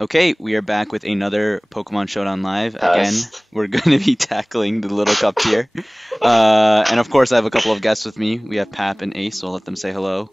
Okay, we are back with another Pokemon Showdown Live. Again, we're going to be tackling the Little Cup tier. Uh, and of course, I have a couple of guests with me. We have Pap and Ace, so I'll let them say hello.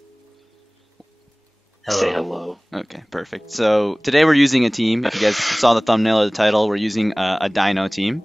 Hello. Say hello. Okay, perfect. So today we're using a team. If you guys saw the thumbnail or the title, we're using a, a Deino team.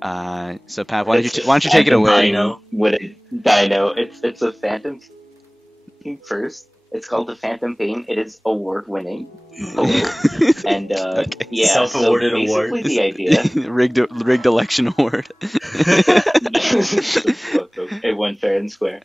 Uh, so Pap, why don't you why don't you take it away? Deino. With a Deino. It's it's a Phantump team first. It's called the Phantom Pain. It is award winning. and uh, Okay. yeah, Self-awarded so award. basically the idea. rigged rigged election award. it went fair and square.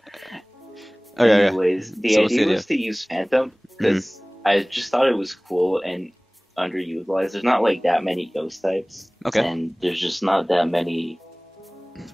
Okay, okay. The So idea idea? was to use Phantump because I just thought it was cool and underutilized. There's not like that many ghost types, Okay. and there's just not that many,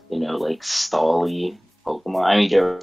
you know, like stally Pokemon. I mean, there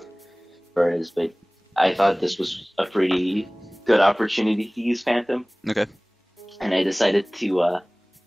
there is, but I thought this was a pretty good opportunity to use Phantump, Okay. and I decided to, uh,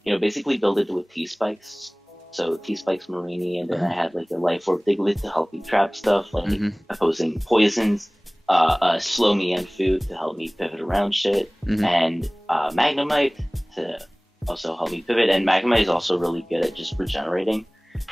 you know, basically build it with T spikes. So T spikes Mareanie, and then I had like a Life Orb Diglett to help me trap stuff, like Mhm. opposing poisons, uh, uh, slow me and food to help me pivot around shit, Mhm. and uh, Magnemite to also help me pivot. And Magnemite is also really good at just regenerating.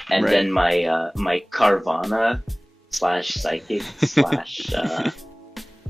And Right. then my uh, my Carvanha slash Psychic slash uh,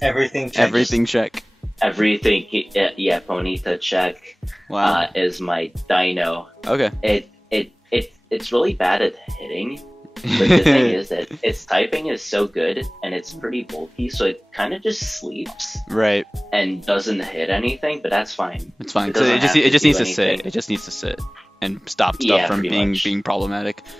Everything. Changes. Everything check. everything, yeah, yeah, Ponyta check Wow. uh, is my Deino. okay. It it it it's really bad at hitting. But the thing is that its typing is so good and it's pretty bulky, so it kind of just sleeps right. and doesn't hit anything. But that's fine. It's fine. It 'cause It, doesn't just it just do needs to sit. It just needs to sit and stop stuff Yeah, from being much. being problematic.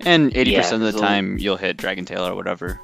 And eighty percent of the so- time you'll hit Dragon Tail or whatever.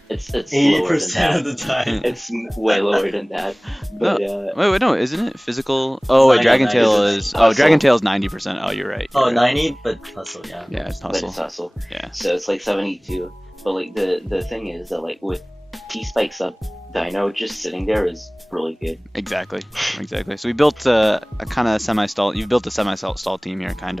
It's it's Eighty percent of the time. It's way lower than that. But uh, Wait, wait, no, isn't it physical? Oh, wait, Dragon Tail is is. Oh. Dragon Tail is ninety percent. Oh, you're right. Oh, you're right. 90, but hustle, yeah. Yeah, it's but hustle. it's hustle. Yeah. So it's like seventy two. But like the the thing is that like with T spikes up, Deino just sitting there is really good. Exactly. Exactly. So we built uh, a kind of semi-stall. You built a semi-stall team here, kind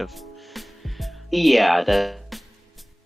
of. Yeah, that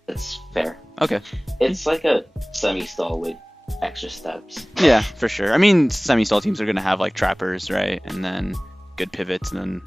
that's fair. Okay. It's like a semi stall with extra steps. Yeah, for sure. I mean, semi-stall teams are gonna have like trappers, right? And then good pivots, and then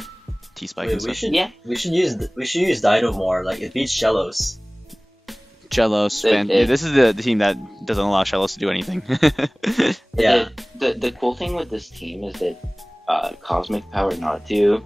T spike Wait, and we should Yeah. we should use we should use Deino more. Like it beats Shellos. Jellos, It- fan- it- this is the, the team that doesn't allow Shellos to do anything. Yeah, The, the the cool thing with this team is that uh, Cosmic Power not to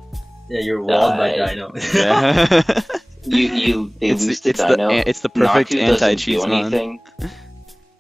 yeah, you're walled by Uh, Deino. yeah. you you they it's, lose to it's the Deino. an- it's the perfect Natu doesn't anti-cheat do anything.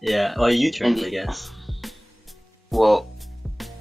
yeah. Oh, you turned, And- I guess. Well,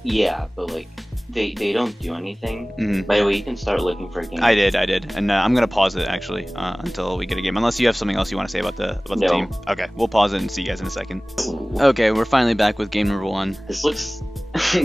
yeah, but like they they don't do anything. Mhm. By the way, you can start looking for a game. I did, I did, and uh, I'm gonna pause it actually uh, until we get a game. Unless you have something else you want to say about the about the No. team. Okay, we'll pause it and see you guys in a second. Ooh, Okay, we're finally back with game number one. This looks we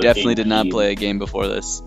definitely did not looking play a game before this.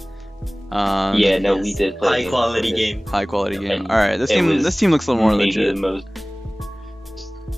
Um. Yeah, no, we did play. High quality before game. high quality game. And All right, this it team this team looks a little more Maybe legit. the most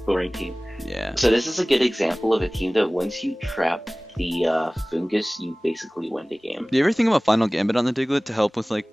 boring team. Yeah. So this is a good example of a team that once you trap the uh, Foongus, you basically win the game. Do you ever think about Final Gambit on the Diglett to help with like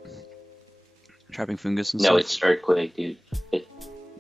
trapping Foongus and No, stuff? it's earthquake, dude. It,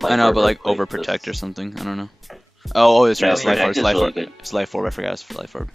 I know, but like Earthquake overprotect or something. I don't know. Oh, oh, it's right. No, it's life orb. It's life orb. It's life orb. I forgot it's for life orb.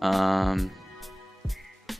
Um,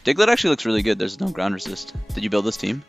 Diglett actually looks really good. There's no ground resist. Did you build this team?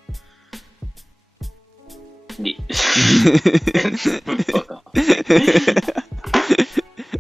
Fuck off.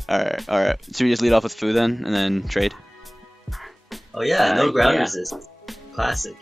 all right, all right. Should we just lead off with Fu then, and then trade Oh yeah, Uh, no ground yeah. resist. Classic.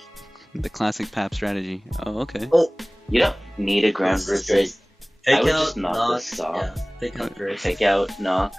the classic Pap strategy. Oh, okay. Oh, You don't need a ground resist. I Fake would out, just knock knock. this off. Yeah, fake out first. Take out, knock.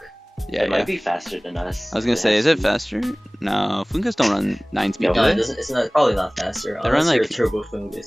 Yeah, it yeah. might be faster than us. I was gonna say, is it faster? No, Foongus don't run nine speed. No, it doesn't, it's not probably not faster. They run Unless you're like- turbo Foongus.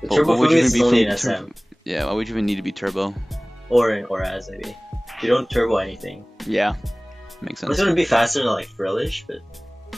The But turbo you Foongus is only an SM Yeah, why would you even need to be turbo? or an or as maybe. You don't turbo anything. Yeah, makes sense. It's gonna be faster than like Frillish, but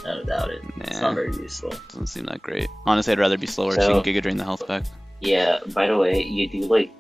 I don't doubt it. It's not very useful. Doesn't seem that great. Honestly, I'd rather be slower so, So- you can Giga Drain the health back. Yeah, by the way, you do like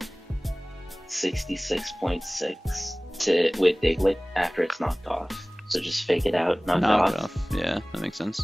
66.6 to with Diglett after it's knocked off. So just fake it out, knock, Knock it it off. off. Yeah, that makes sense.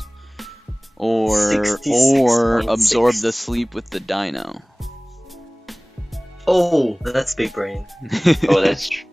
Or or absorb the sleep with the Deino. Oh, that's big brain. Oh, that's tr-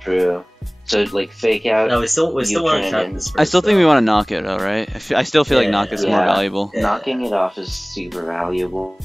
true. So like fake out. No, we still we still want to it trap in. this. I still first, think we want to knock it, though, right? I, feel, I still feel like knock is yeah. more valuable. Yeah. Knocking it off is super valuable.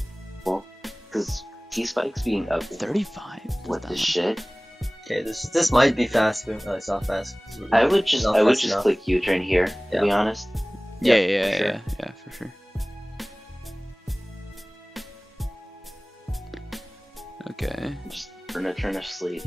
Because T Spike's being up 35? with the shit. Okay, this this might be fast, but no, it's not fast. I would just I would just enough. click U turn here, to Yeah. be honest. Yeah, Yeah, yeah, yeah, sure. yeah, yeah, for sure. Okay. Just burn a turn of sleep.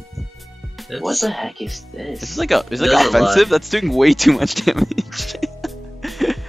It's- What the heck is this? This is like a is like offensive? lot. That's doing way too much damage.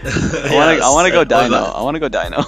I wanna I wanna go what Deino. about- I wanna go Deino.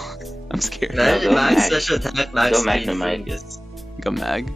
I'm scared. Mag, go max Mag. special attack, max Go speed, Magnemite. Go Mag.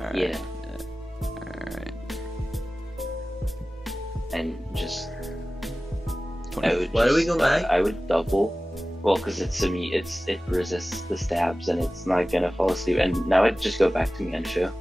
Alright. Yeah, and just I would. Why do we just, go uh, Mag? I would double. Well, because it's semi, it's it resists the stabs and it's not gonna fall asleep. And now I'd just go back to Mienshu.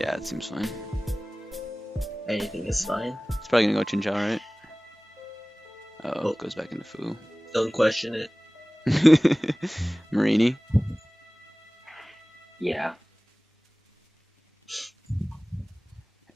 Yeah, it seems fine. Anything is fine. It's probably gonna go Chinchou, right? Oh, Oh. it goes back into Fu. Don't question it. Mareanie. Yeah.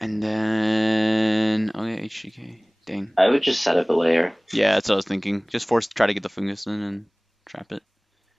And then oh yeah, HJK. Dang. I would just set up a layer. Yeah, that's what I was thinking. Just force try to get the Foongus in and trap it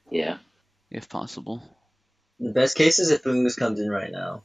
Yeah. if possible. The best case is if Foongus comes in right now.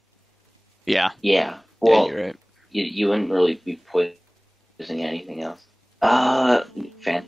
Yeah. Yeah. yeah, Well, you're right. you, you wouldn't really be poisoning anything else. Uh, fan,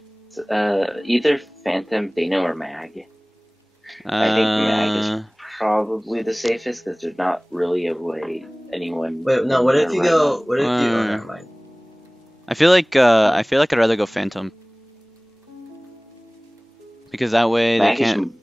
uh, either Phantump, Deino, or Mag. I think Mag is Uh, probably the safest because there's not really a way anyone. Wait, no. What if you go? What if you? Oh, Uh, never mind. I feel like uh, I feel like I'd rather go Phantump because that way they Mag is can't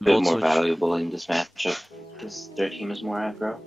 a bit more switch. valuable in this matchup because their team is more aggro.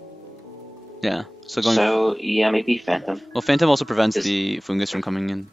Yeah. So going So yeah, maybe Phantump. well, Phantump also prevents Is- the Foongus from coming in.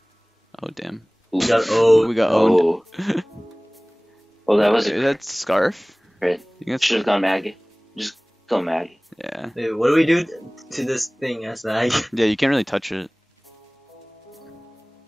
Oh damn. Ooh. You got oh. We got owned. Oh. well, that was a That's scarf. crit. You think that's Should have gone Mag. Just go Mag. Yeah. Wait, what do we do to this thing as Mag? Yeah, you can't really touch it.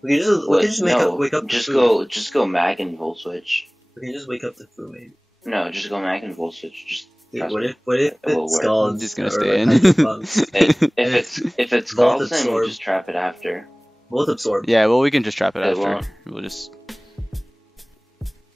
We can just we can just make no, up wake up. just go, just go Mag and Volt Switch. We can just wake up the food, maybe. No, just go Mag and Volt Switch. Just Wait, Trust what if what if It it's work. I'm just gonna stay in. Hyper if, if it's if it's Volt calls, then absorb. we'll just trap it after. Both absorb. Yeah, well we can just trap it It after. won't. We'll just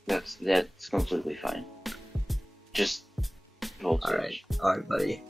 That's that's completely fine. Just Volt All right, all right, buddy.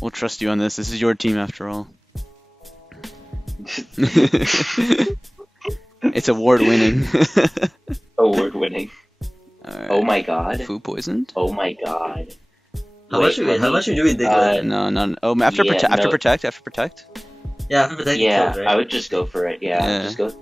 we'll trust you on this. This is your team after all. It's award winning. Award winning. Oh my god. Food poisoned? Oh my god. How Wait, much? we, how much we do we dig uh. No, no. Oh, after Yeah, protect. After protect. After protect. Yeah, after protecting Yeah, kills, I would just go for it. Yeah, Yeah. just go.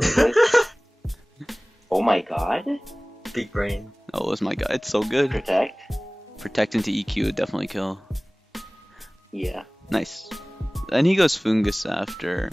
oh my god. Big brain. Oh, it's my god. It's so good. Protect. Protect into EQ would definitely kill. Yeah. Nice. Then he goes Foongus after.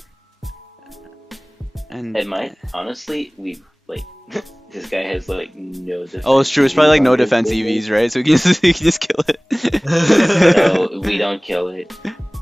And It might honestly we like this guy has like no defense. Oh, it's true. It's probably like no on defense business. EVs, right? So we can just, we can just kill it. No, we don't kill it.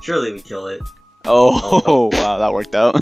Surely we kill it. Oh, oh. wow, that worked out.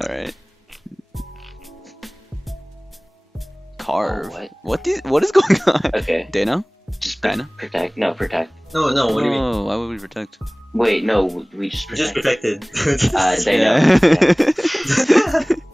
All right. Carve. Oh, what? what? the- what is going on? Okay, Deino? Just Deino? protect. No, protect. No, no. What do you mean? Oh, why would we protect? Wait, no, we just We're just protect. protected. Uh, Deino.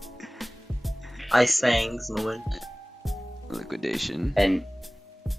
Ice fangs moment. Liquidation. And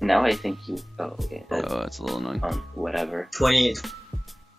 now I think you. Oh, okay. That's Oh, that's a little annoying. um, whatever. 20,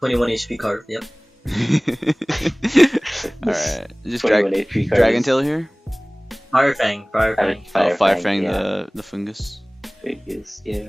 21 HP card. Yep. Alright. Just drag, Dragon Tail here? Firefang. Firefang. Fire I fang. oh, Fire Fang, Fang, yeah. the, the Foongus. Figures, yeah.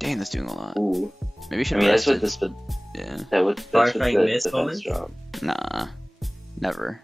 Dang, that's doing a lot. Ooh. Maybe we I mean, that's what rested. this. Yeah. That would. That's Fire what the miss defense moment? job. Nah. Never.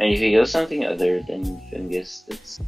And if you go something other than Foongus, it's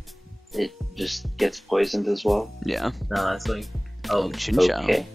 it just gets poisoned as well. Yeah. Nah, it's going. Oh, Oh, Chinchou. Okay.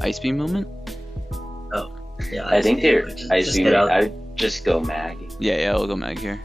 Ice Beam moment? Oh. Yeah. I think they're. Just, I just see. get out. I would just go mag. Yeah, yeah, we'll go Mag here.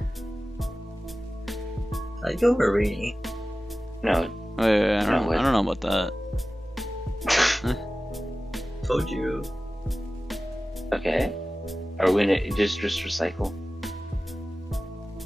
I'd go Mareanie. No. Wait, wait, wait, I, don't No, know, wait. I don't know about that. Told you. okay. Are we gonna just just recycle?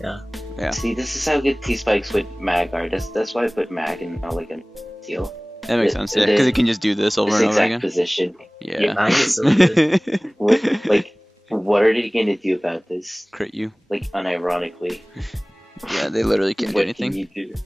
Yeah. Yeah. See, this is how good T spikes with mag are. That's that's why I put mag and not uh, like a deal. That makes The- sense, yeah. Because it can just do this over This and over exact again. position. Yeah. Mag is so good. With, like What are they gonna do about this? Crit you. Like unironically, Yeah, they literally can't do anything. can you do? There-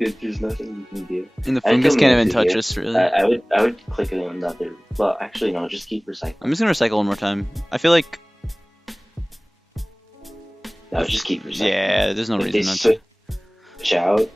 There's nothing you can do. And the Foongus can't even touch do. us, really. I, I would I would click on another. Well, actually no, just keep recycling. I'm just gonna recycle one more time. I feel like, No, just keep recycling. yeah, there's no If reason not to. switch out,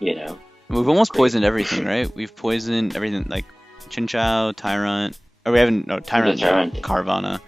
you know. We've almost Great. poisoned everything, right? We've poisoned everything, like Chinchou, Tyrunt. Or we haven't, no, Tyrunt, The Tyrunt. Carvanha.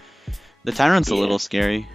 The Tyrunt's a little scary,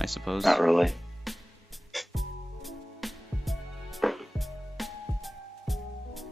I suppose. Not really.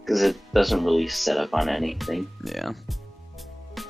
Because it doesn't really set up on anything Yeah.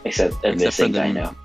except a Except for missing them- Deino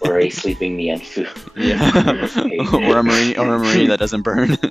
or a sleeping Mienfoo. yeah. or a marine, or a marine that doesn't burn.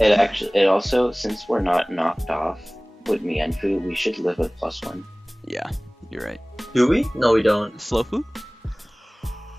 It actually, it also, since we're not knocked off with Mienfoo, we should live with plus one. yeah, you're right. Do we? No, we don't. Slow food?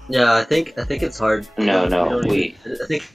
Yeah, I think I think it's hard. No, no, don't we- even- I think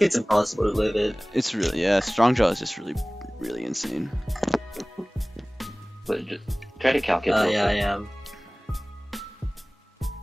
it's impossible to live it. It's really, yeah, Strongjaw is just really, really insane. But just try to calculate. Uh, real yeah, I am.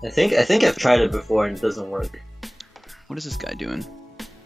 I think I think I've tried it before and it doesn't work. What is this guy doing?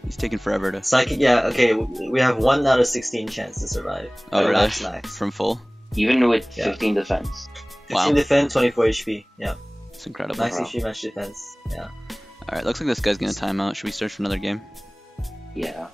He's taking forever to. Psychic, yeah, okay. We have one out of sixteen chance to survive. Oh, Uh, really? Max, max. From full? Even with Yeah. 15 defense. Wow. 15 defense, 24 HP. Yeah, It's incredible. max Wow. HP, max defense. Yeah. Alright, looks like this guy's gonna time out. Should we search for another game? Yeah.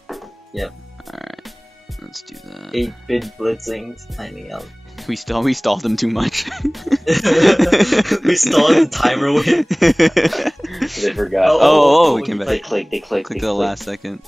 Yep. Alright, let's do that. 8 bit blitzing timing out. We stall we stalled him too much. we stalled the timer with. They forgot. Oh, Oh, oh, oh, oh we came we back. They click, they click, Click they the click. last second.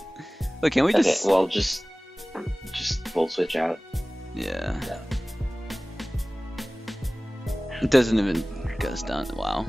But can we Okay, just well, just just full switch out. Yeah. Yeah. It doesn't even get us done. Wow.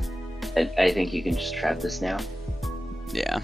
I, I think you can just trap this now. Yeah.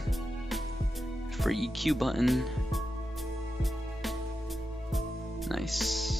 Free EQ button. Nice.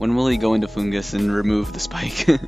When will he go into fungus and remove the spike? Does-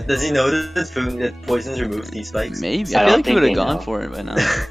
Does he know that, food, that poisons remove these spikes? Maybe. I I feel like he would have gone know. for it by now.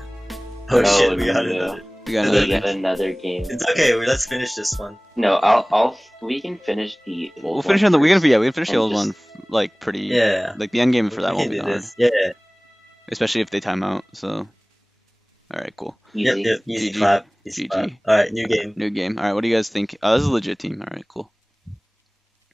Oh, Oh, shit, we got no. another. We got Another another We game. another game. It's okay, let's finish this one. No, I'll, I'll, we can finish the. old We'll finish one on the. We're gonna yeah. We can finish the old just- one like pretty. Yeah. Like the end game for that we won't be do hard. Yeah. especially if they time out. So. All right, cool. Yep, Easy. yep, easy GG. clap. Easy GG. clap. Alright, new game. New game. All right, what do you guys think? Oh, this is a legit team. All right, cool.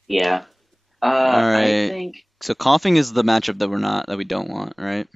Yeah. Uh, Alright. I think So Koffing is the matchup that we're not that we don't want, right?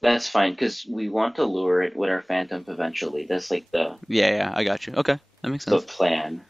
that's fine because we want to lure it with our Phantump eventually. That's like the Yeah, yeah, I got you. Okay, that makes sense. the plan.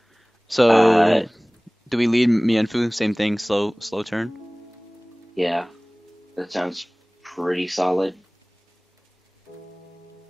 So, Uh, do we lead Mienfoo? Same thing, slow, slow turn. Yeah, that sounds pretty solid.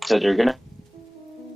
So they're gonna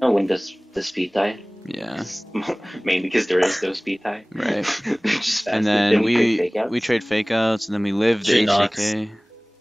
gonna win this the speed tie, Yeah, mainly because there is no speed tie. Right. Just and then we, we trade fake outs. we trade fake outs, and then we live the Trade Nox. HJK.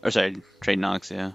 Or sorry, trade Nox. Yeah,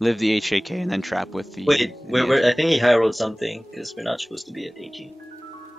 live the HJK and then trap with the. Wait, the we're, we're, I think he high rolled something because we're not supposed to be at AG.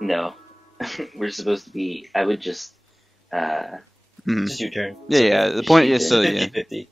no, we're supposed to be. I would just. Uh, Mhm. Just your turn. Yeah, yeah. The point is, so 50 yeah, 50.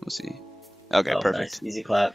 we'll see. Okay, oh, perfect. Nice. Easy clap.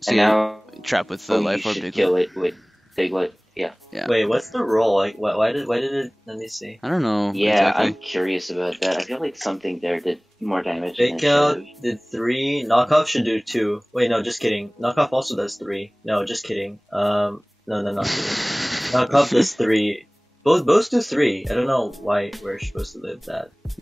So and yeah, now trap with the oh, life orb should kill it with Diglett. Yeah, Yeah. Wait, what's the roll? Like, why, why did why did it? Let me see. I don't know. yeah. I'm curious about that. I feel like something there did more damage. than it Fake out did three. Knockoff should do two. Wait, no, just kidding. Knockoff also does three. No, just kidding. Um, no, no, not kidding. Knockoff does three. Both both do three. I don't know why we're supposed to live that.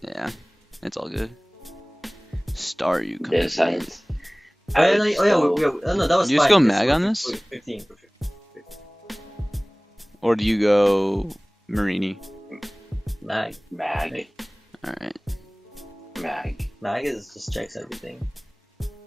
Yeah, it's all good. Star you come The science. Oh, I yeah, like, oh yeah, we, we, oh, no, that was You just fine, go 'cause mag on this? we're Fifteen. Or do you go Mareanie? Mag. Mag. All right. Mag. Mag is just checks everything.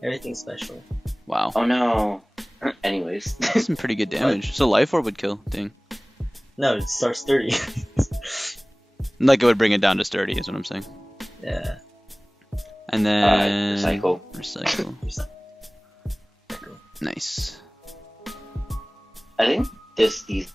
Everything's special. Wow. Oh no. Anyways. That's some pretty good damage. So life orb would kill. Dang. No, it starts thirty. Like it would bring it down to sturdy, is what I'm saying. yeah. And uh, then recycle. Recycle. Nice. I think this these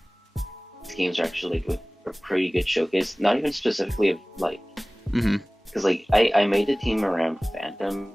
games are actually like a pretty good showcase. Not even specifically of like mm-hmm. because like I I made a team around Phantump,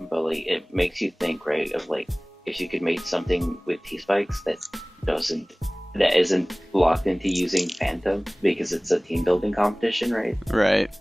but like it makes you think right of like if you could make something with T spikes that doesn't that isn't locked into using Phantump because it's a team building competition, right? Right.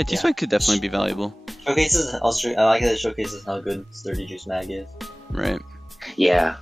Yeah, T Spike could definitely be valuable. Showcases. Also, I like that it showcases how good Sturdy Juice Mag is. Right. Yeah.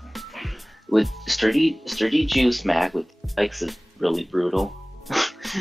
With sturdy sturdy juice mag with spikes is really brutal.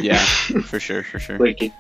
Yeah, for sure, for sure. like it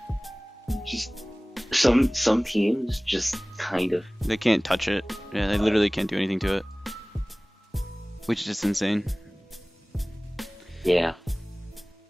just some some teams just kind of They can't touch it. Yeah, they literally can't do anything to it. Which is just insane. yeah.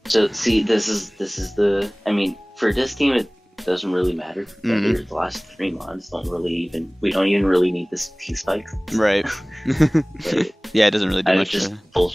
So see this is this is the I mean for this team it doesn't really matter. Mhm. The last three mods don't really even we don't even really need this T spike. Right. But yeah, it doesn't really do I much. just to- bull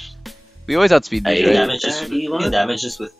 We always outspeed these, You can Yeah. right? damage just. Uh, do You you want- damage just with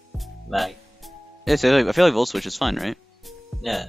Mag. Yeah, so like, I feel like Volt Switch is fine, right? Yeah.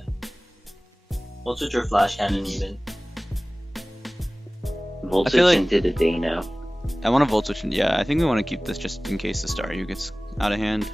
We'll switch your flash cannon even. voltage like- into the Deino. I want a Volt Switch, and yeah, I think we want to keep this just in case the Staryu gets out of hand.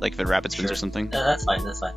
Like if it rapid spins Sure. or something. Yeah, that's fine. That's fine.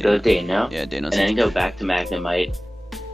Go Deino. Yeah, Deino and then go back to Magnemite.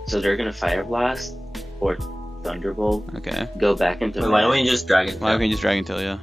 So they're gonna Fire Blast or Thunderbolt. Okay. Go back into. Wait, why don't we just drag it? Why down? can't you just Dragon Tail, yeah?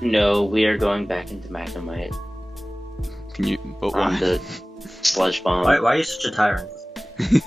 No, we are going back into Magnemite Can you. But on why? the Sludge Bomb. Why, why are you such a tyrant?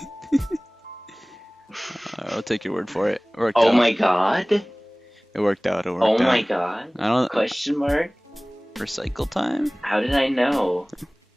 Uh, I'll take your word for it. It worked Oh out. my god! It worked out. It worked Oh out. my god! I don't. Question mark? Recycle time? How did I know?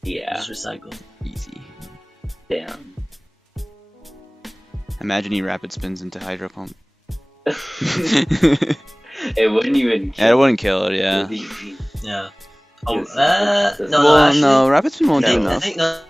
Yeah, Just recycle. Easy. damn. Imagine he rapid spins into Hydro Pump. it wouldn't even. Yeah, it wouldn't kill it, It yeah. Yeah. Oh, uh, no, that's- no, well, actually, no, rapid spin won't do no, I think no,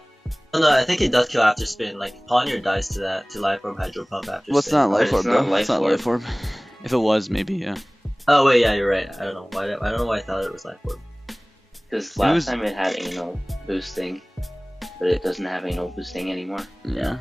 no, no, I think it does kill after spin. Like pawn your dice to that to life form hydro pump after Well, not Life it's Orb, not bro. It's not Life form. If it was, maybe, yeah. Oh wait, yeah, you're right. I don't know why. I don't know why I thought it was life orb. Because last was- time it had anal boosting, but it doesn't have anal boosting anymore. Yeah.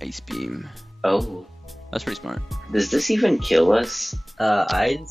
Ice Beam. Oh, That's pretty smart. does this even kill us? Uh, I'd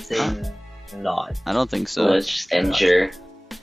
say Huh? not. I don't think so. Let's just endure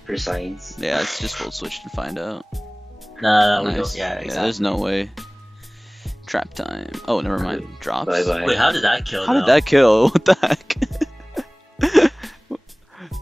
for science. Yeah, it's just full switch and find out. No, no, we Nice. don't. Yeah, exactly. there's no way. Trap time. Oh, never mind. Drops. Bye bye. Wait, how did that kill? How did that kill? What the heck?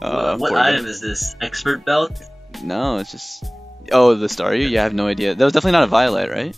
uh, what poor item is this? Expert belt? No, it's just. Oh, the Staryu? Yeah, I have no idea. That was definitely not a Violet, right?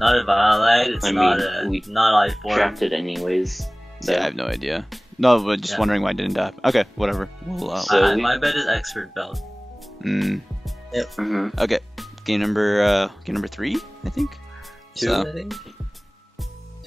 Not a violet. It's I not mean, a we not life orb. Trapped it anyways. So, Yeah, I have no idea. No, but just Yeah. wondering why it didn't die. Okay, whatever. We'll, uh, So- Uh, my bet is expert belt. mm, mhm. okay, game number uh, game number three, I think. Two, So- I think.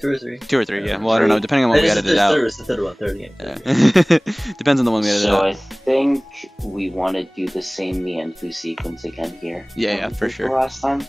Two or three. Two or three, yeah. Well, I don't know, depending on what we This is edited the out. third, it's the third one, third game. Yeah. Depends on the one we edited So out. So I think we want to do the same Mienfoo sequence again here. Yeah, yeah, for sure. Last time.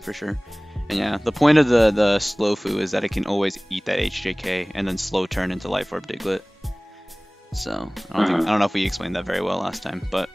for sure. And yeah, the point of the the slow foo is that it can always eat that HJK and then slow turn into Life Orb Diglett. So I don't think Mhm. I don't know if we explained that very well last time, but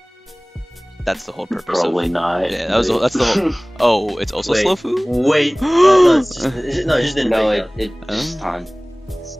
that's the whole purpose Probably of. not. Yeah, that was the- that's the whole. Oh, it's also Wait. slow food. Wait. no, no, it's just, it's no, it just didn't no, break it, down. it just Oh. on.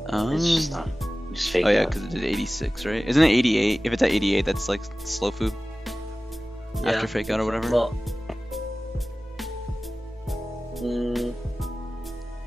Oh. It's just on. Just fake Oh yeah, because it did 86, right? Isn't it 88? If it's at 88, that's like slow food. Yeah. after fake out or whatever. Well. Mm,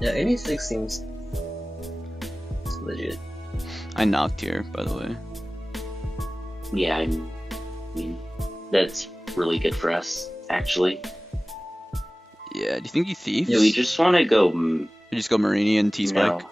yeah, 86 seems it's legit. I knocked here, by the way. Yeah, I mean, that's really good for us, actually. Yeah. Do you think he thieves? Do we just want to go? Or just go Mareanie and T Spike?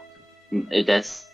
No, that's.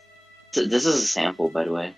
This is a sample, by the way.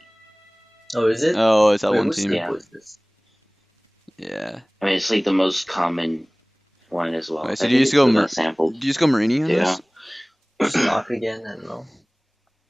Oh, is it? Oh, it's that Wait, one team. Yeah. sample is this? Yeah. I mean, it's like the most common one as well. Okay, so I do you just go it's the Mer- best sample? Do you just go Mareanie on Yeah. this? Just knock again? I don't know.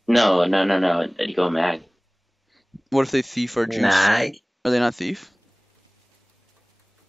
No, no, no, no. I'd go mag. What if they thief our juice? Mag? Are they not thief?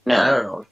I don't know.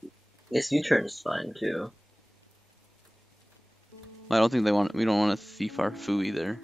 Yes, U-turn is fine too. I don't think they want. We don't want to thief our foo either.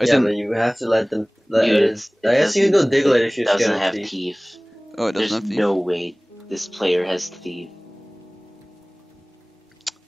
I yeah, but you have to let them. Let Dude, it- it's- it I guess you can go doesn't- Diglett it if you're doesn't have thief. teeth. oh, it There's doesn't have thief. no way this player has thief.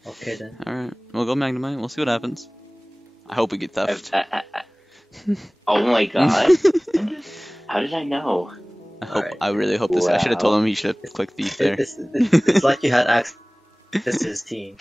Okay then. All right, we'll go Magnemite. We'll see what happens. I hope we get I- theft. I- I- I- oh my god! How did I know? I hope. Alright. I really hope this. I should have told him he should have clicked thief there. It, it's, it's, it's like you had access to his team.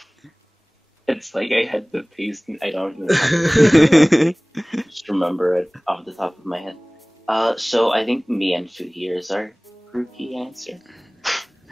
It's like I had the paste. and I don't know. just remember it off the top of my head. Uh, so I think me and Fu here is our Grookey answer.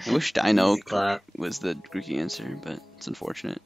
I wish Deino Easy clap. was the Grookey answer, but it's unfortunate.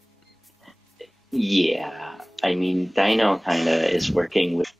Yeah, I mean, Deino kind of is working with.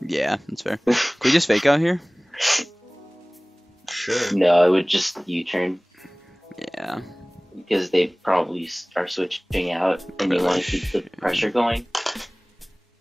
Yeah, that's fair. Can we just fake out here? Sure. No, I would just U-turn Yeah. because they probably s- are switching out, and you want to keep the pressure going.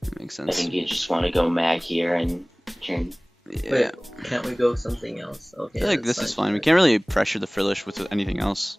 That makes I think you just want to go mag here and turn. Yeah. Wait, can't we go something else? Okay. I feel like that's this is fine. We can't really pressure the Frillish with anything else.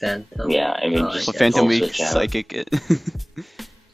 Phantump. Yeah, I mean, Oh, just I Well. Phantump full Weak. Psychic it.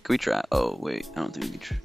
can we try? Oh, wait. I don't think we can try.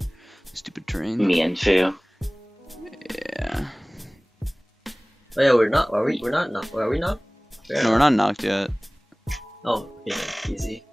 Stupid terrain. Mienfoo. Yeah. Oh yeah, we're not. Are we? We're not. Not. Are we not? No, we're not knocked yet. Oh, yeah, easy.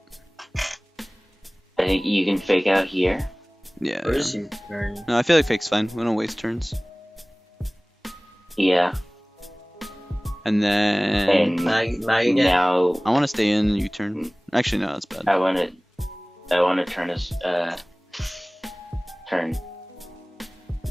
I think you can fake out here. Yeah. Or yeah. just turn. No, I feel like fake's fine. We don't waste turns. Yeah, And then and Mag, mag again. now I want to stay in U-turn. Actually, no, that's bad. I want to. I want to turn us. Uh, turn.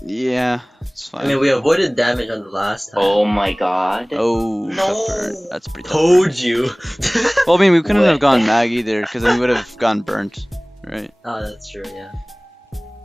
Yeah, it's fine. I mean, we avoided damage on the last time. Oh my god. oh, No. tough. That's pretty tough. Told you. Well, I mean, we couldn't What? have gone mag either, because then we would have gone burnt, right? oh, that's true. Yeah.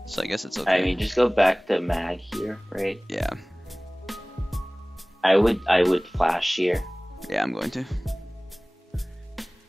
So I guess it's okay. I mean, just go back to mag here, right? yeah, I would. I would flash here. yeah, I'm going to.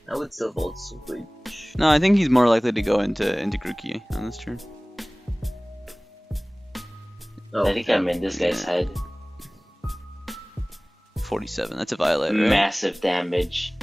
I would still vote switch. No, I think he's more likely to go into into Grookey on this turn. Oh, I think I'm in this guy's Yeah. head. 47. That's a violet, right? Massive damage.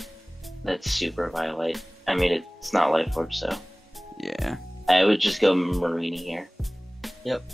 That's super violate. I mean, it's not life orb, so Yeah. I would just go Mareanie here. Yep.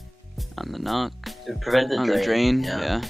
On the knock. to prevent the on drain. the drain. Yeah. Yeah.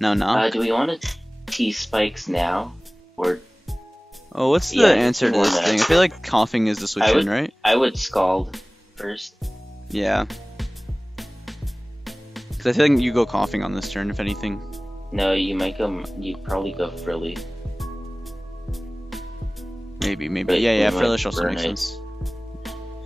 No Uh, knock. do we want to T spikes now, or oh, what's the yeah, answer to this thing? I feel like Koffing is the switch I in, right? I would scald first? Yeah. Because I think you go Koffing on this turn, if anything. No, you might go. You probably go frilly. Maybe, maybe. But yeah, yeah. Frillish also makes it. sense.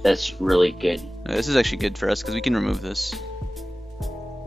That's really good. Uh, this is actually good for us because we can remove this.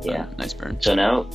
Yeah. Oh, nice burn. So now,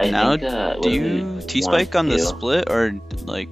I Now, think. Uh, Do you T spike on the split or like?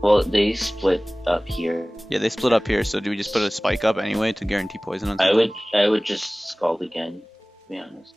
Well, they split up here. Yeah, they split up here. So do we just put a spike up anyway to guarantee poison on? I would. I would just scald again. To be honest,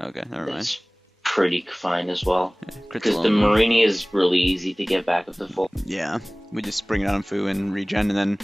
Okay, never mind. that's pretty fine as well. Yeah, Because the. Mareanie is really easy to get back up to full. Yeah, we just bring it on Fu and regen, and then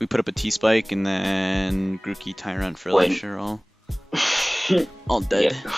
we put up a T spike, and then Grookey, Tyrunt, Frillish are all all dead, Yep.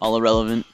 all irrelevant.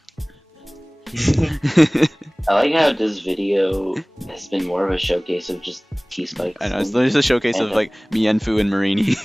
I like how this video has been more of a showcase of just T spikes. I know it's literally just a showcase of like Mienfoo and Mareanie,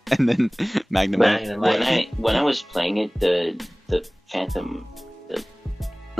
and then Magnum. When, when I when I was playing it, the the Phantump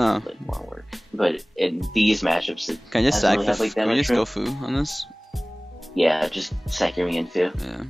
Oh, uh. did more work. But in these matchups, it, can I just sack really have, like, can we just go Fu on this? yeah, just me in two. Yeah.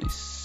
Nice.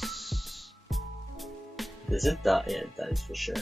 Does it that Yeah, it dies for sure.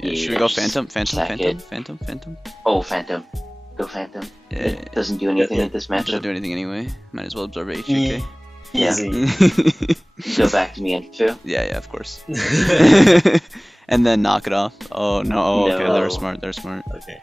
Yeah, should we go Phantump, Phantump, sack Phantump. Phantump, Phantump? Oh, Phantump, go Phantump. Yeah, It doesn't do anything Yeah. with this doesn't do anything anyway. Might as well absorb HJK. Yeah. Easy. Go back to me in two. yeah, yeah, of course. and then knock it off. Oh no! Oh, okay, they're smart. They're smart. okay.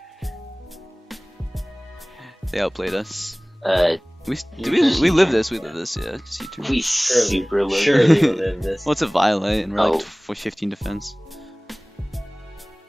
They outplayed us. Uh, We do we we live this. We live this. Yeah, just you two. we Surely, super live. surely live this. What's a violet? And we're Oh. like tw- 15 defense.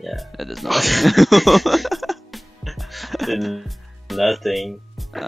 Yeah. That does not. Did nothing. I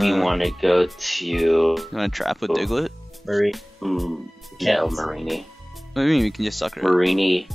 think we Uh, want to go to You want to trap with Diglett? Marie. mm, Can't. no Mareanie. What do you mean we can just sucker? it? Mareanie.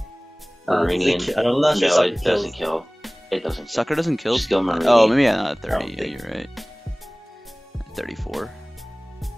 Uh, Mareanie. and- ki- I don't know. no, sucker it doesn't kill. It doesn't. Kill. Sucker doesn't kill. Just go Mareanie. Oh, maybe yeah, not I 30. Yeah, you're right. 34.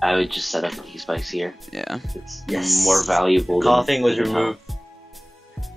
I would just set up the key spikes here. Yeah. It's Yes. more valuable. than- Koffing was removed.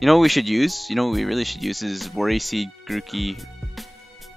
You know what we should use? You know what we really should use is Worry Seed Grookey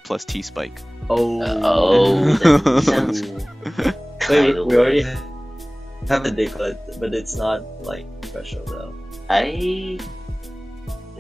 plus T Spike. Oh. Uh, oh, sounds Wait, we, we already have a Diglett, but it's not like special though. I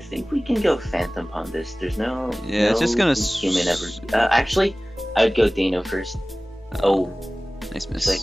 think we can go Phantump on this. There's no. Yeah, it's just gonna s- human ever. Uh, actually, I would go Deino first. Oh, Nice miss. like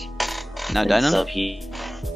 now Deino? sub he-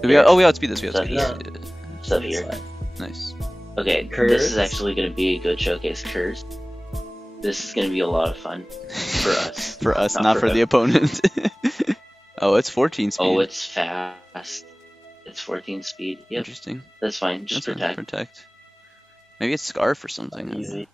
Do we, oh, we outspeed this. We outspeed yeah. this. So here. Yeah, Nice. Okay, Curse. this is actually going to be a good showcase. Curse. This is going to be a lot of fun for us. For us, Not not, for for, the opponent. oh, it's 14 speed. Oh, it's fast. It's 14 speed. Yep, interesting. that's fine. Just That's fine. protect. Protect. Maybe it's scarf or something. I don't know. Easy.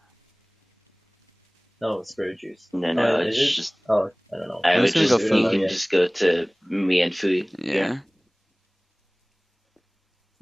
Oh, no, spirit juice. No, no, Oh, it's it? just. Oh, I don't know. I I'm would just gonna go you Fui. can Yeah. just go to me and food. Yeah.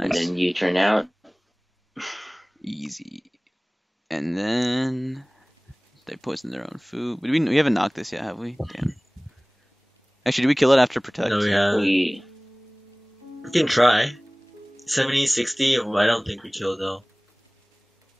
And Nice. then you turn out. Easy. And then they poison their own food. We, we haven't knocked this yet, have we? Damn. Actually, did we kill it after protect? No, we have. We. We can try. 70, 60, I don't think we kill though.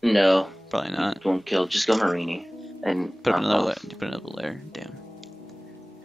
No, Probably not. won't kill. Just go Mareanie. And Put up another layer. You put another layer. Damn.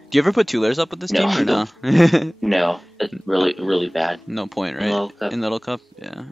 Do you ever put two layers up with this No, team or no? No, it's really, really bad. no point, right? Little cup. In little cup, yeah,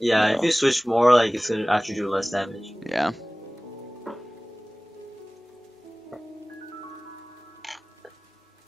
Yeah, No. if you switch more, like, it's gonna actually do less damage. yeah.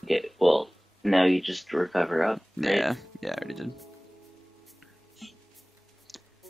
Okay, well, now you just recover up. Right? Yeah, yeah, I already did.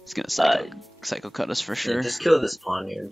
It's gonna psycho, Uh, psycho cut us for Yeah, sure. just kill this pawn here.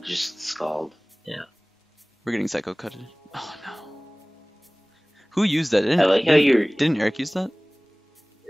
Just scald. Yeah. We're getting psycho cutted. Oh no. Who used that? Didn't, I like how didn't- you're. Didn't Eric use that?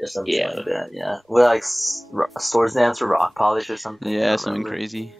Or something Yeah. like that, yeah. With like s- ro- swords dance or rock polish or something. Yeah, something remember. crazy.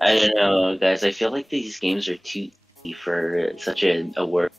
I don't know, guys. I feel like these games are too easy for such a, a word.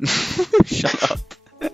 Shut up.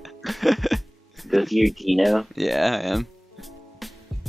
Go to your Deino. yeah, I am.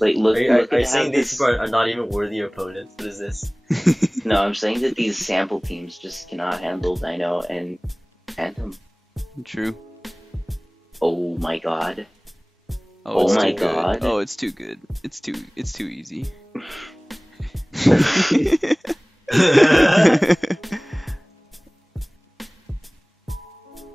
Like, look, Are you, are, look are you at how saying these people are, are not even worthy opponents? What is this? No, I'm saying that these sample teams just cannot handle Deino and Phantump. True. Oh my god. Oh, Oh my. God. Oh, it's too good. It's too. It's too easy.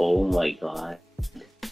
Oh my god.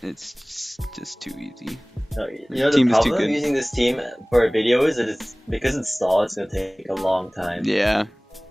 it's just, just too easy. No, you know the Team is too problem good. using this team for a video is that it's because it's stalled. It's gonna take a long time. Yeah.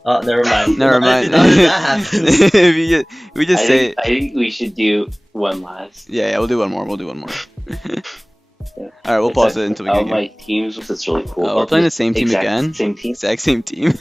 Oh, never mind. Never mind. That happens. we, get, we just I say. think, I think we should do one last. Yeah, yeah, we'll do one more. We'll do one more. Yeah. All right, we'll It's pause like it until we all get my teams. That's really cool. Oh, we're playing the same team Exact again? Same team. exact same team.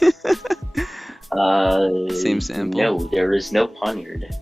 Uh, Same sample. No, there is no Pawniard.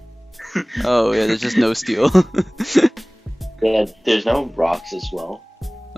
oh yeah, there's just no steel. Yeah, there's no rocks as well.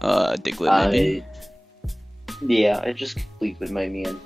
uh, Diglett maybe. I, yeah, I just complete with my man.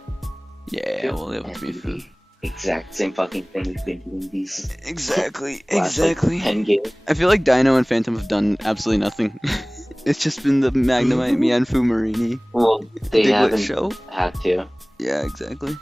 yeah, well, it was me for. Exact same fucking thing we've been doing these Exactly, last like, exactly. ten games. I feel like Deino and Phantump have done absolutely nothing. it's just been the Magnemite, Mienfoo, Mareanie, Well, they Diglett haven't show. had to. Yeah, exactly.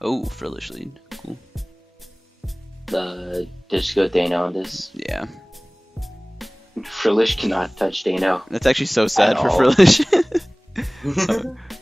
Oh, Frillish lead. Cool. Uh, just go Deino on this. Yeah, Frillish cannot touch Deino. that's actually so sad for all. Frillish.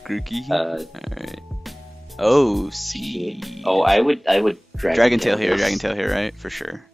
Grookey. Uh, Alright. Oh, see. oh, I would, I would Dragon, Dragon Tail here. Dragon Tail here, right? For sure.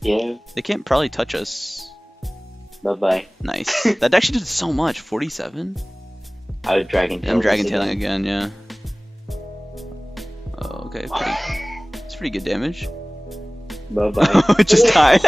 Yeah. They can't probably touch us. Bye bye. Nice. that actually did so much. 47? I would Dragon Tail. I'm Dragon Tailing again. again, yeah. Oh, okay. Pretty, it's pretty good damage. Bye bye. it just died.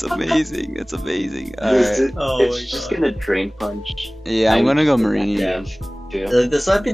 That's amazing. That's amazing. It's, Alright. Oh it's just God. gonna drain punch. Yeah, I'm gonna go Mareanie. Yeah. Too. Uh, this might be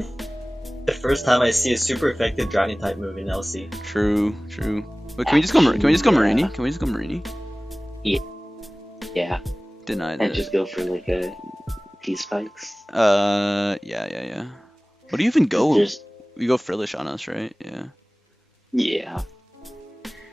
the first time I see a super effective dragon type move in LC. True, true. But can we just go? Can we just go Yeah. Mareanie? Can we just go Mareanie? Yeah, Denied and it. just go for like a a T spikes. Uh, yeah, yeah, yeah. What do you even go? Just We go Frillish on us, right? Yeah. yeah.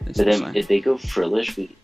That's But then fine. if they go frillish, we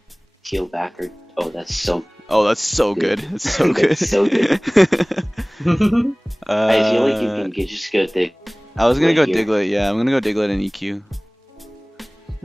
heal back or oh, that's so. Oh, that's so good. That's so good. That's so good. uh, I feel like you can get, just go the I was gonna right go here. Diglett. Yeah, I'm gonna go Diglett and EQ.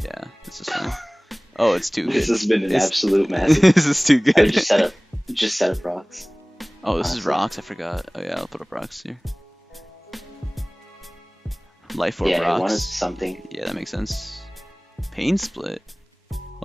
Yeah, this is fine. Oh, it's too good. This has been an It's- absolute mess. this is too good. I just set up, just set up rocks. oh, this is rocks. I forgot. Oh yeah, I'll put up rocks here. Life orb yeah, I wanted rocks. something. Yeah, that makes sense. Pain split.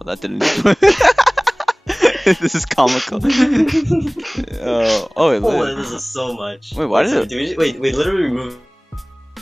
Well, that didn't. this is comical. oh, oh, it oh, lit. this is so much. Wait, why did so it- do we, wait, we literally removed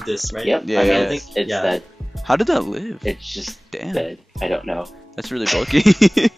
this, right? Yep. Yeah, I mean, yeah, I think it's yeah. that How did that live? It's just Damn, dead. I don't know. that's really bulky.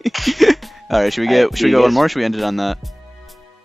All right, should we get? do Should we you go one more? Or should we end it on that?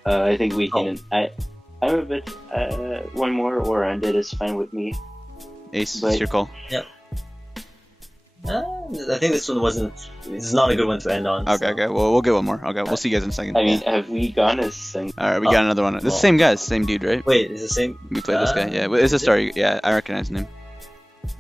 Uh, I think we Oh. can. I I'm a bit. Uh, one more or end it is fine with me. Ace, But- it's your call. Uh, I think this one wasn't. It's not a good one to end on. Okay, so. okay. Well, we'll get one more. Okay, we'll see you guys in a second. I mean, have we gone as sing? All right, we Oh, got another one. It's the well. same guy, same dude, right? Wait, is the same? We played this guy. Uh, Yeah, it's a is it? story. Yeah, I recognize his name.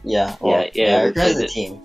Yeah. Yeah, yeah, I recognize the team.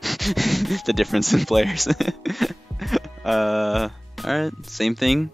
the difference in players. uh, all right, same thing.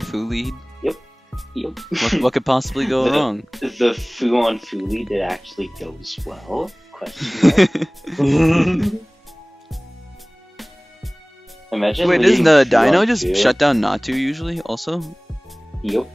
Foo lead. Yep. What, what could possibly go The- wrong? the Fu on Fu lead it actually goes well. Question. Imagine. Wait, leading doesn't the Deino just Fu. shut down Natu usually? Also, Yep.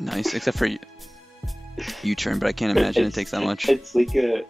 nice. Except for U-turn, but I can't imagine it takes that much. It's like a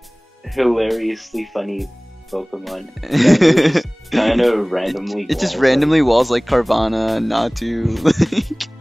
hilariously funny Pokemon. It's kind of randomly. It just walls, randomly walls like Carvanha, Natu, like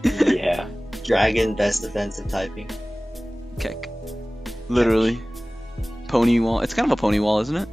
like- yeah. Dragon best defensive typing. Keck. Literally. Pony wall. It's kind of a pony wall, isn't it?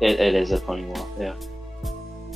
It, it is a pony wall. Yeah.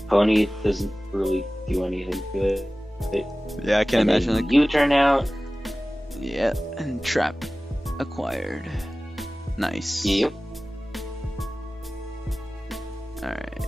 Pony doesn't really do anything good. Yeah, I can't imagine. Like, you turn out. yeah, and trap acquired. Nice. Yep. Alright.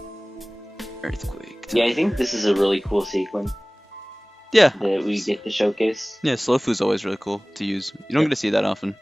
Earthquake. Yeah, I think this is a really cool sequence Yeah. that we get to showcase. Yeah, slow food's always really cool to use. You don't get to see that often.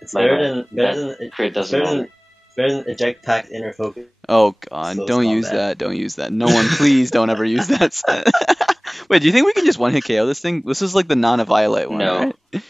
It's better than better That than Crit doesn't better than better than eject pack inner focus. Oh god, So don't not use that. Don't use that. No one, please don't ever use that. set. Wait, do you think we can just one hit KO this thing? This is like the non-violet one, No. right?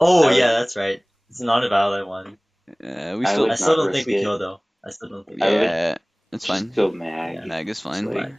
Oh I would- yeah, that's right. It's not a valid one. Uh, we I still. would I still don't think we risk it. kill though. I still don't think. I Yeah, that's fine. go mag. Mag is fine. Like-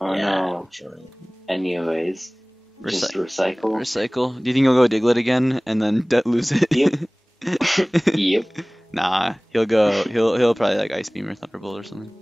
Oh yeah, no. chilling. Anyways, just recycle. Recycle. Do you think he'll go Diglett again and then de- lose it? Yep. yep. nah, he'll go. He'll he'll probably like Ice Beam or Thunderbolt or something.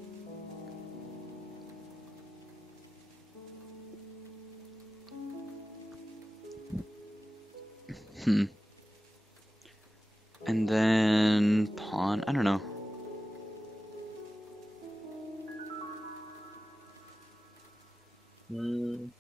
Hmm. And then pawn. I don't know. Mm,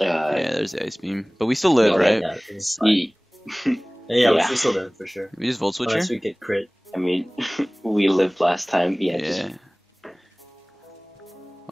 Uh, yeah, there's the Ice Beam, but we still live, Yeah, right? yeah, it's fine. ye- yeah, we still live for sure. We just Volt Unless Switcher. we get crit. I mean, we lived last time. Yeah. just- Yeah.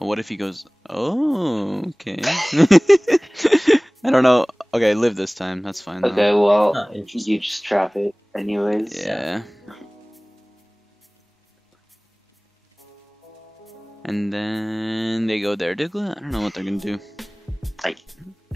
Oh, what if he goes? Oh, okay. I don't know. Okay, live this time. That's fine. though. Okay. Well, Oh, you just trap it, anyways. Yeah. And then they go there, Diglett. I don't know what they're gonna do.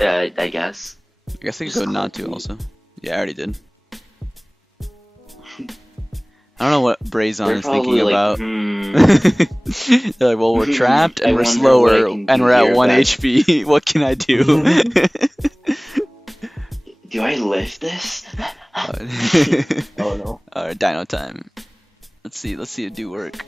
Uh, I guess. I guess I could go Natu also. Yeah, I already did. I don't know what Brazon is thinking like, about. hmm. They're like, well, we're trapped and I we're wonder what I slower and we're at one but- HP. what can I do? Do I lift this? Oh no. Alright, Deino time. Let's see. Let's see it do work.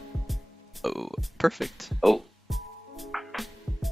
Oh, perfect. Oh.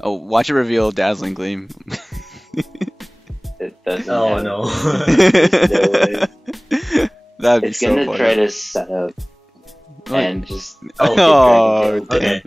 Oh, watch it reveal Dazzling Gleam. It doesn't. Oh have- no. That'd be It's so gonna funny. try to set up and just. Oh, oh, get okay.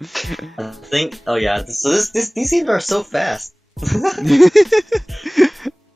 I think. Oh yeah. So this this these teams are so fast.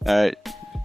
Alright.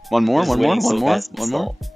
One more, one more, winning one so more, one more. so-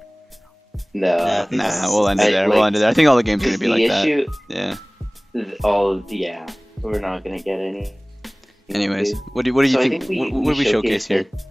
No. Nah, Nah, we'll end it I- there. We'll like, end it there. I think all the games are gonna be the like that. issue, Yeah. all yeah, we're not gonna get any. Anyways, what do what do you So think? think we, what, what do we showcase here? it.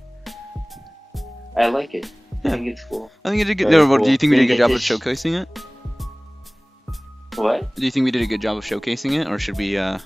I like it. Yeah. I think it's cool. I think you did good. No, what- do you think we did a good job of showcasing it? What? Do you think we did a good job of showcasing it, or should we? uh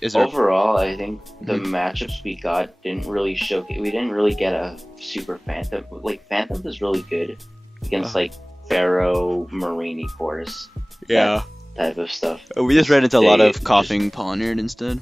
Is there? Overall, I think the Mhm. matchups we got didn't really showcase. We didn't really get a super Phantump. Like Phantump is really good against Uh. like Pharaoh, Mareanie course yeah. type of stuff. Oh, we just ran into a lot of just- Koffing Pawniard instead.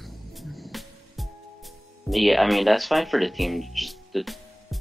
Yeah, I mean that's fine for the team. Just the,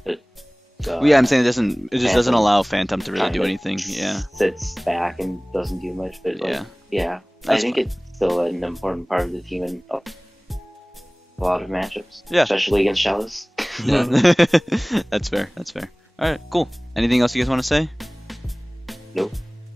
the so, well, yeah, I'm saying it doesn't. It just Phantump doesn't allow Phantump to really do anything. Yeah, sits back and doesn't do much. But like, yeah, yeah, That's I think fun. it's still an important part of the team and a lot of matchups. Yeah, especially against Shallows. Yeah. that's fair. That's fair. All right, cool. Anything else you guys want to say? Nope.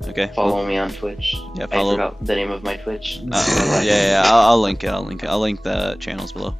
Okay. Follow cool. me on Twitch. Yeah, follow. the name of my Twitch. Uh, yeah, yeah, I'll, I'll, link it. I'll link it. I'll link the channels below.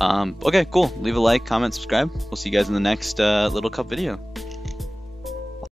Um, okay, cool. Leave a like, comment, subscribe. We'll see you guys in the next uh, Little Cup video.